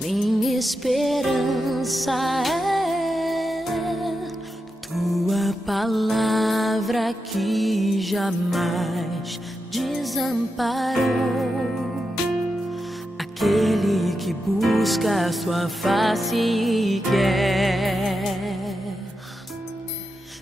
Minha esperança é tua palavra que jamais desamparou. Aquele que busca sua face e quer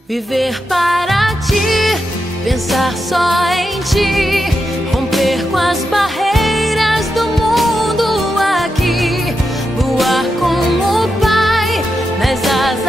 viver para ti, pensar só em ti,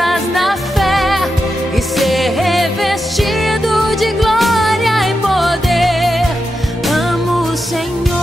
asas da fé e ser revestido de glória e poder. Amo o Senhor.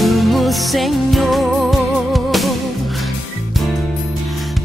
Amo o Senhor,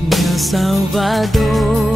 meu Salvador.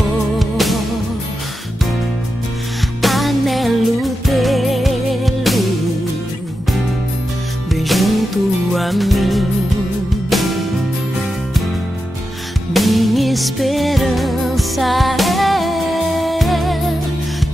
A mim. Minha esperança é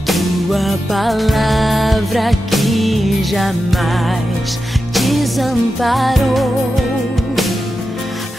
tua palavra que jamais desamparou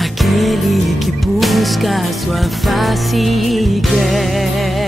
aquele que busca sua face e quer